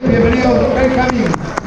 Bienvenido, Benjamín.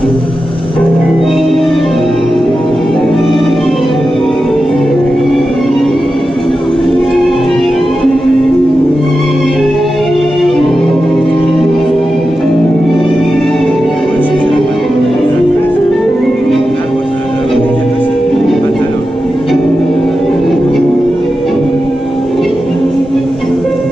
有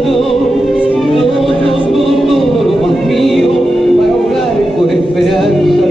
Dios, todo, todo, todo lo más mío para orar con esperanza.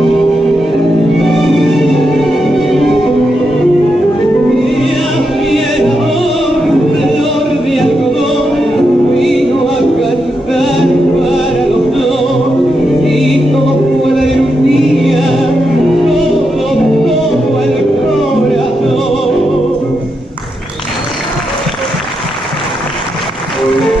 Amen.